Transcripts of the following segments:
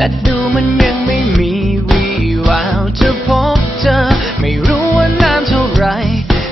และดูมันยังไม่มีวี่แววจะพบเจอ ไม่รู้ว่านานเท่าไร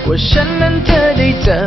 กว่าฉันนั้นเธอได้เจอ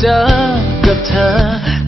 เจอกับเธอ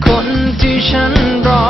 คนที่ฉันรอ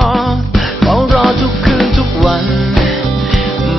เฝ้ารอทุกคืนทุกวัน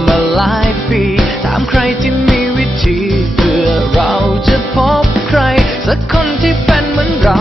มาหลายปี ถามใครที่มีวิธี เพื่อเราจะพบใคร สักคนที่เป็นเหมือนเรา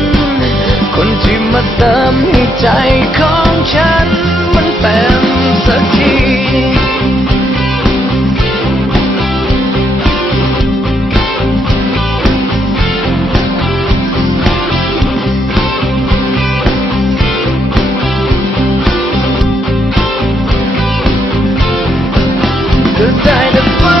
dinosaur.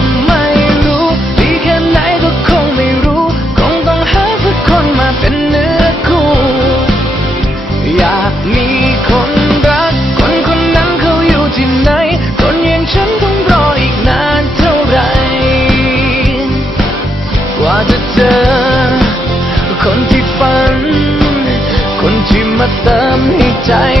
time.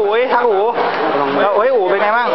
อู๋ทักอู๋แล้วเอ้ยอู๋เป็นไงบ้าง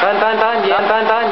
เต้นเต้นเต้นเย็นเต้นเต้น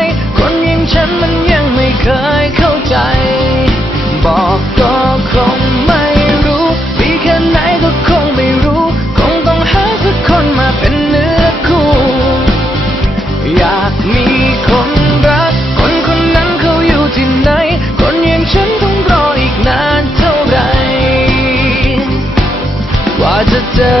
จะเจอ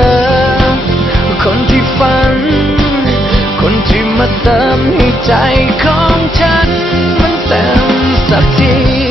คนที่ฝัน คนที่มาเติมให้ใจของฉัน มันเต็มสักที